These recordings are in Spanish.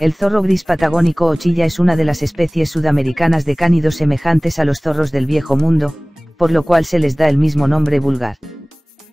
El zorro gris patagónico o chilla es una de las especies sudamericanas de cánidos semejantes a los zorros del viejo mundo, por lo cual se les da el mismo nombre vulgar.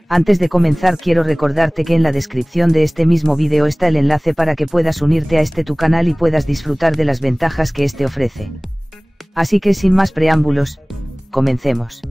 Antes de comenzar quiero recordarte que en la descripción de este mismo vídeo está el enlace para que puedas unirte a este tu canal y puedas disfrutar de las ventajas que este ofrece. Así que sin más preámbulos, comencemos.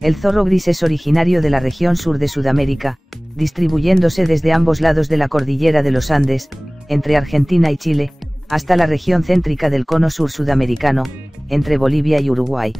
El zorro gris es originario de la región sur de Sudamérica, distribuyéndose desde ambos lados de la cordillera de los Andes, entre Argentina y Chile, hasta la región céntrica del cono sur sudamericano, entre Bolivia y Uruguay.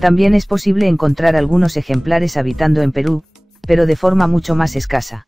También es posible encontrar algunos ejemplares habitando en Perú, pero de forma mucho más escasa.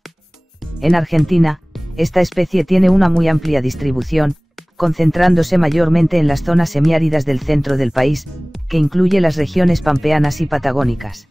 En Argentina, esta especie tiene una muy amplia distribución, concentrándose mayormente en las zonas semiáridas del centro del país, que incluye las regiones pampeanas y patagónicas.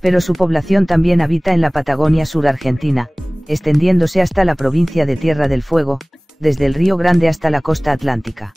Pero su población también habita en la Patagonia sur argentina, extendiéndose hasta la provincia de Tierra del Fuego, desde el Río Grande hasta la costa atlántica.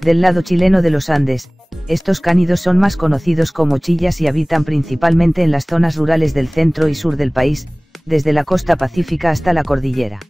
Del lado chileno de los Andes, estos cánidos son más conocidos como chillas y habitan principalmente en las zonas rurales del centro y sur del país, desde la costa pacífica hasta la cordillera.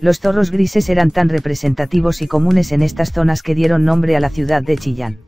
Los zorros grises eran tan representativos y comunes en estas zonas que dieron nombre a la ciudad de Chillán.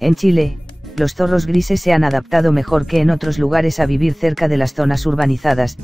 En Chile, los zorros grises se han adaptado mejor que en otros lugares a vivir cerca de las zonas urbanizadas,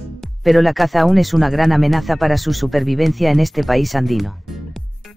pero la caza aún es una gran amenaza para su supervivencia en este país andino.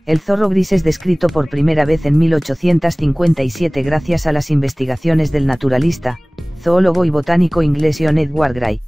El zorro gris es descrito por primera vez en 1857 gracias a las investigaciones del naturalista, zoólogo y botánico inglés John Edward Gray.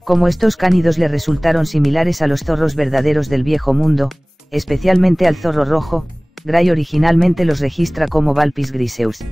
Como estos cánidos le resultaron similares a los zorros verdaderos del viejo mundo, especialmente al zorro rojo, Gray originalmente los registra como Valpis griseus.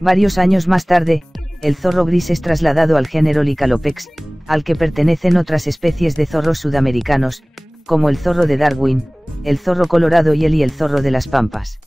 Varios años más tarde, el zorro gris es trasladado al género Licalopex, al que pertenecen otras especies de zorros sudamericanos, como el zorro de Darwin, el zorro colorado y el y el zorro de las pampas.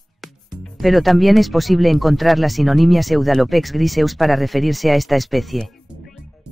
Pero también es posible encontrar la sinonimia Seudalopex griseus para referirse a esta especie.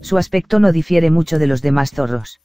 Su aspecto no difiere mucho de los demás zorros.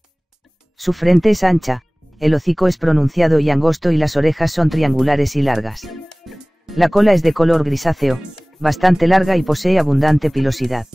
Su frente es ancha, el hocico es pronunciado y angosto y las orejas son triangulares y largas. La cola es de color grisáceo, bastante larga y posee abundante pilosidad.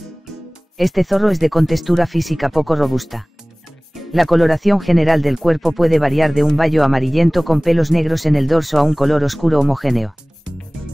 Este zorro es de contextura física poco robusta. La coloración general del cuerpo puede variar de un vallo amarillento con pelos negros en el dorso a un color oscuro homogéneo.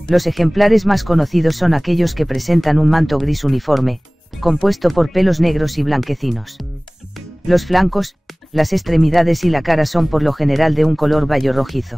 Los ejemplares más conocidos son aquellos que presentan un manto gris uniforme, compuesto por pelos negros y blanquecinos. Los flancos, las extremidades y la cara son por lo general de un color vallo rojizo.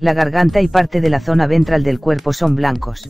La garganta y parte de la zona ventral del cuerpo son blancos.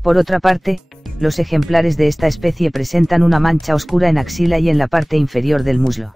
Por otra parte, los ejemplares de esta especie presentan una mancha oscura en axila y en la parte inferior del muslo.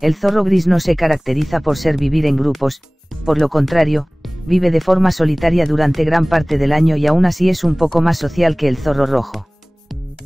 El zorro gris no se caracteriza por ser vivir en grupos, por lo contrario, vive de forma solitaria durante gran parte del año y aún así es un poco más social que el zorro rojo.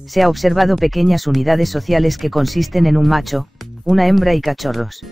Se ha observado pequeñas unidades sociales que consisten en un macho, una hembra y cachorros.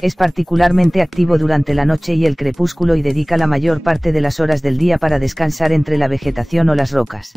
Es particularmente activo durante la noche y el crepúsculo y dedica la mayor parte de las horas del día para descansar entre la vegetación o las rocas.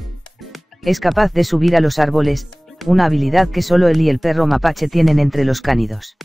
Es capaz de subir a los árboles, una habilidad que solo él y el perro mapache tienen entre los cánidos.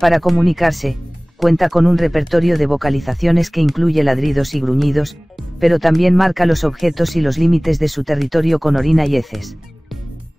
Para comunicarse, cuenta con un repertorio de vocalizaciones que incluye ladridos y gruñidos, pero también marca los objetos y los límites de su territorio con orina y heces.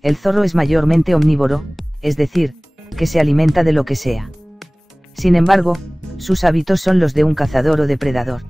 El zorro es mayormente omnívoro, es decir, que se alimenta de lo que sea. Sin embargo, sus hábitos son los de un cazador o depredador.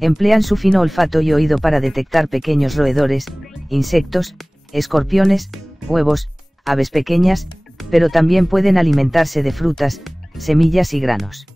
Emplean su fino olfato y oído para detectar pequeños roedores, insectos, escorpiones, huevos, aves pequeñas, pero también pueden alimentarse de frutas, semillas y granos.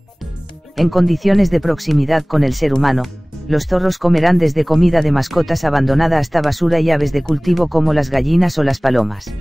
En condiciones de proximidad con el ser humano, los zorros comerán desde comida de mascotas abandonada hasta basura y aves de cultivo como las gallinas o las palomas.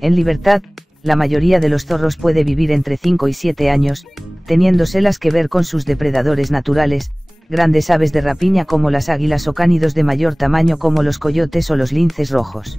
En libertad, la mayoría de los zorros puede vivir entre 5 y 7 años, teniéndoselas que ver con sus depredadores naturales, grandes aves de rapiña como las águilas o cánidos de mayor tamaño como los coyotes o los linces rojos.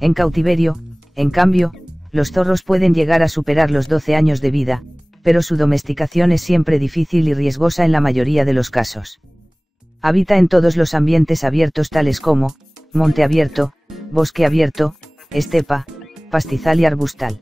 En cautiverio, en cambio, los zorros pueden llegar a superar los 12 años de vida, pero su domesticación es siempre difícil y riesgosa en la mayoría de los casos. Habita en todos los ambientes abiertos tales como, monte abierto, bosque abierto, estepa, pastizal y arbustal.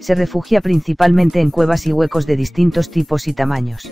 Se refugia principalmente en cuevas y huecos de distintos tipos y tamaños.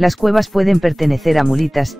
Las cuevas pueden pertenecer a mulitas,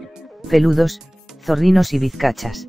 peludos, zorrinos y vizcachas.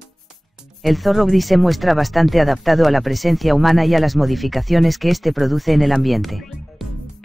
El zorro gris se muestra bastante adaptado a la presencia humana y a las modificaciones que éste produce en el ambiente.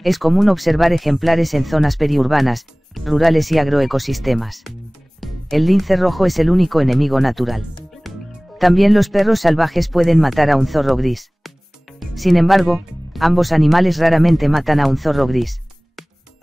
Es común observar ejemplares en zonas periurbanas, rurales y agroecosistemas. El lince rojo es el único enemigo natural. También los perros salvajes pueden matar a un zorro gris. Sin embargo, ambos animales raramente matan a un zorro gris.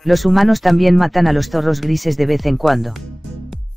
Los humanos también matan a los zorros grises de vez en cuando.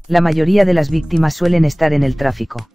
La mayoría de las víctimas suelen estar en el tráfico.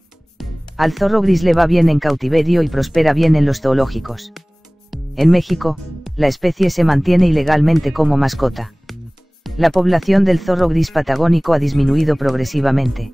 Al zorro gris le va bien en cautiverio y prospera bien en los zoológicos. En México, la especie se mantiene ilegalmente como mascota. La población del zorro gris patagónico ha disminuido progresivamente.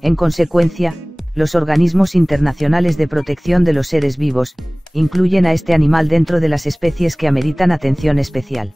En consecuencia, los organismos internacionales de protección de los seres vivos, incluyen a este animal dentro de las especies que ameritan atención especial.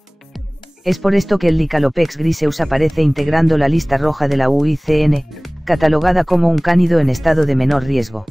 Es por esto que el Licalopex griseus aparece integrando la lista roja de la UICN, catalogada como un cánido en estado de menor riesgo.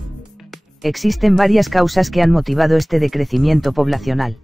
Existen varias causas que han motivado este decrecimiento poblacional.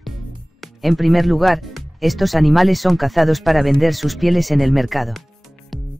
En primer lugar, estos animales son cazados para vender sus pieles en el mercado.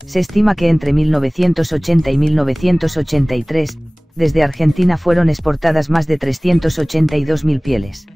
Se estima que entre 1980 y 1983, desde Argentina fueron exportadas más de 382.000 pieles.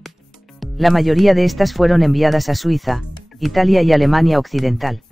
La mayoría de estas fueron enviadas a Suiza, Italia y Alemania Occidental.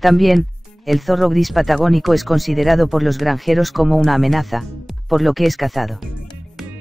También, el zorro gris patagónico es considerado por los granjeros como una amenaza, por lo que es cazado.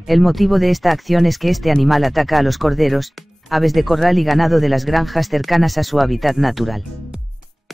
El motivo de esta acción es que este animal ataca a los corderos, aves de corral y ganado de las granjas cercanas a su hábitat natural.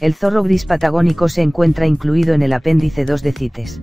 El zorro gris patagónico se encuentra incluido en el apéndice 2 de CITES.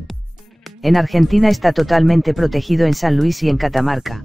En Argentina está totalmente protegido en San Luis y en Catamarca.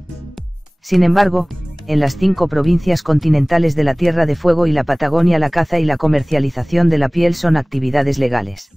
Sin embargo, en las cinco provincias continentales de la Tierra de Fuego y la Patagonia la caza y la comercialización de la piel son actividades legales.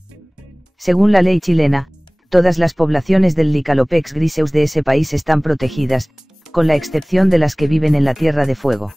Según la ley chilena, todas las poblaciones del Licalopex griseus de ese país están protegidas, con la excepción de las que viven en la Tierra de Fuego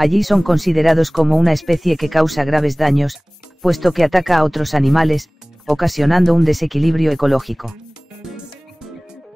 allí son considerados como una especie que causa graves daños, puesto que ataca a otros animales, ocasionando un desequilibrio ecológico.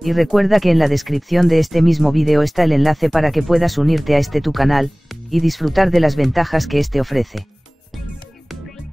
Y recuerda que en la descripción de este mismo vídeo está el enlace para que puedas unirte a este tu canal, y disfrutar de las ventajas que este ofrece.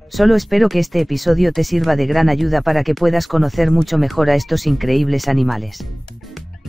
Solo espero que este episodio te sirva de gran ayuda para que puedas conocer mucho mejor a estos increíbles animales.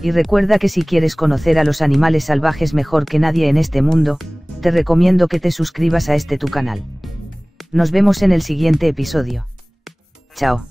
Y recuerda que si quieres conocer a los animales salvajes mejor que nadie en este mundo, te recomiendo que te suscribas a este tu canal. Nos vemos en el siguiente episodio. Chao.